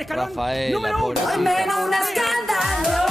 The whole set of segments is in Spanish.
escalón Rafaela, número uno. Menos un escándalo.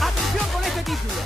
Atención con este título.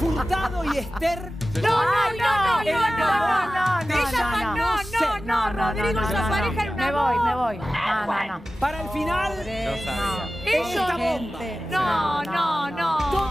Furtado y Esther. No, no, no, no, El no, no, no, de no, esa no, no no, sé. no, no, Rodrigo y su pareja era un Me voy, me voy. No, no, no. Para el final, Eso, esta bomba. no, no, no.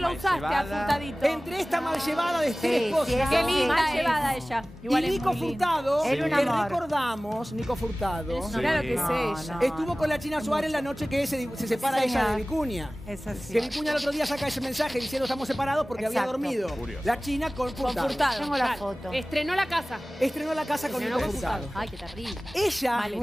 Lo usaste. Entre esta mal llevada de Esther Sí, sí, Esposa Qué Sí. linda Mal llevada ella. y Igual Nico. Furtado, un que recordamos, Nico Furtado, Claro que No, es ella. no. estuvo con la China Suárez la noche que se, se separa Sí, ella de. Vicuña. Es así. Que Vicuña el otro día saca ese mensaje diciendo estamos separados porque había Exacto. dormido. La China con Con Furtado. Furtado. Tengo la foto. Estrenó la casa. Estrenó la casa con Estrenó Nico con Furtado. Furtado. Ay, qué terrible. Ella, Vale,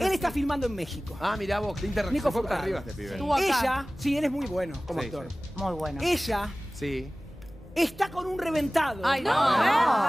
él, está filmando en México. Ah, mirá vos, qué. Nico Furtado. arriba este pibe. Ella, sí, él es muy bueno como Sí, actor. Sí. Muy bueno. Ella Sí. está con un reventado. Ay, no, a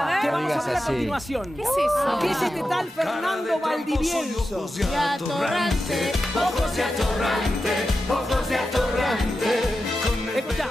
ver, a que vamos a digas ver a así. continuación. ¿Qué es eso? ¿Qué es este tal Fernando Valdivieso? Y atorrante. Escucha,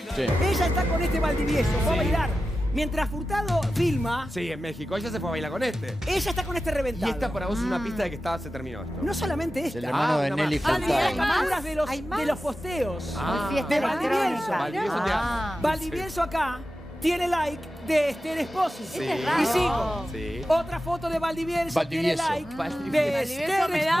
Sí. ella está con este Valdivieso, va a bailar. Mientras Furtado filma, Sí, en México. Ella se fue a bailar con este. ella está con este Y reventado. esta para vos es una pista de que estaba, se terminó esto. No solamente El esta. hermano Ah, de Nelly más. Ah, hay las Furtado. más. de los, Hay más. de los posteos. Ah. De Valdivieso. Valdivieso Ah. Valdivieso acá tiene like de Esther Espósito. Sí. Este es raro. Y sigo. Sí. Otra foto de Valdivieso, Valdivieso. tiene like Valdivieso. de Valdivieso Esther me da-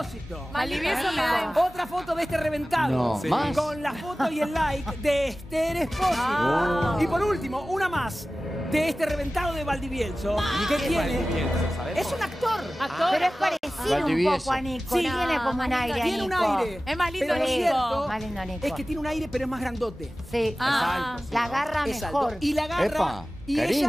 Espósito. Malivieso me da. Otra foto de este reventado. No, Sí. ¿más? Con la foto y el like de Esther Espósito. Ah. Y por último, una más de este reventado de Valdivieso. que ¿Qué tiene. Valdivieso? Es un actor. Actor. Pero es parecido un poco a Nico. Sí. Tiene como un aire a Tiene un Nico. aire. Es más lindo pero lo Nico. cierto Más lindo Nico. es que tiene un aire, pero es más grandote. Sí. Ah. La agarra Es alto. mejor. Y la agarra. Epa, y ella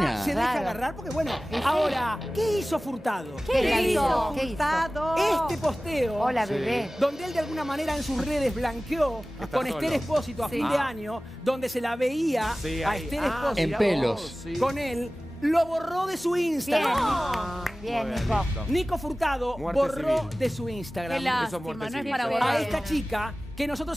Karina. se deja Claro. agarrar porque, bueno, Sí, ahora, ¿qué hizo Furtado? ¿Qué le hizo? ¿Qué hizo? Furtado. Este posteo. Hola, bebé. Donde él de alguna manera en sus redes blanqueó Está con solo. Esther Espósito a Sí. fin de Ah. año, donde se la veía Sí, a ahí. Esther Ah, Espósito En pelos. sí. con él, lo borró de su. Instagram. Bien, Nico. Nico Furtado Muerte borró civil. de su Qué Instagram lástima, muerte no es civil. para A borrar. a esta chica que nosotros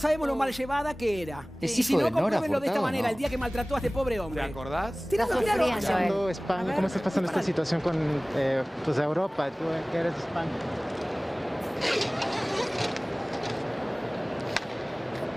sabemos lo mal llevada que era. ¿Es y si no, compruébenlo de esta manera, no? el día que maltrató a este pobre ¿Te hombre. acordás? Tíralo, Está tíralo. sufriendo él. pasando España? ¿Cómo estás pasando esta situación con eh, pues, Europa? Tú que eres de España.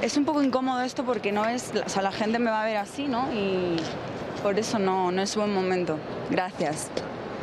Es un poco incómodo esto porque no es, o sea, la gente me va a ver así, ¿no? Y por eso no, no es buen momento. Gracias.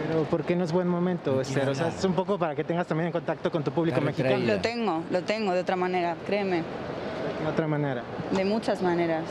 Pero ¿por qué no es buen momento, Esther? O sea, es un poco para que tengas también en contacto con tu público mexicano. Lo tengo, lo tengo de otra manera, créeme, De otra manera. de muchas maneras.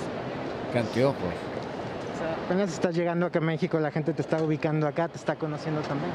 Qué anteojos. O sea, apenas estás llegando acá a México, la gente te está ubicando acá, te está conociendo también.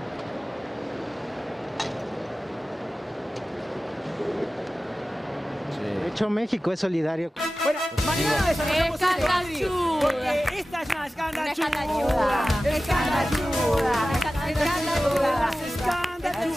De hecho, México es solidario. Bueno, mañana desarrollamos esto, porque esta es una. Escandalluda. Escandalluda. Escandalluda.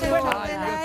Bueno,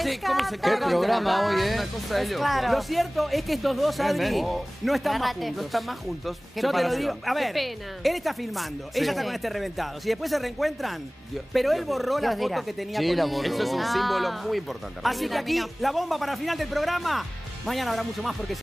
Sí, ¿cómo se Qué carga? programa hoy, ¿eh? Una cosa de. Claro. Lo cierto es que estos dos, Adri, no están más Agárrate. No juntos. están más juntos. Yo te lo digo. A ver, él está filmando, ella está con este reventado. Si después se reencuentran, Dios- pero él Dios borró la foto que tenía Sí, con la él. borró. Eso es un Ah. símbolo muy importante. Así que aquí, la bomba para el final del programa. Mañana habrá mucho más porque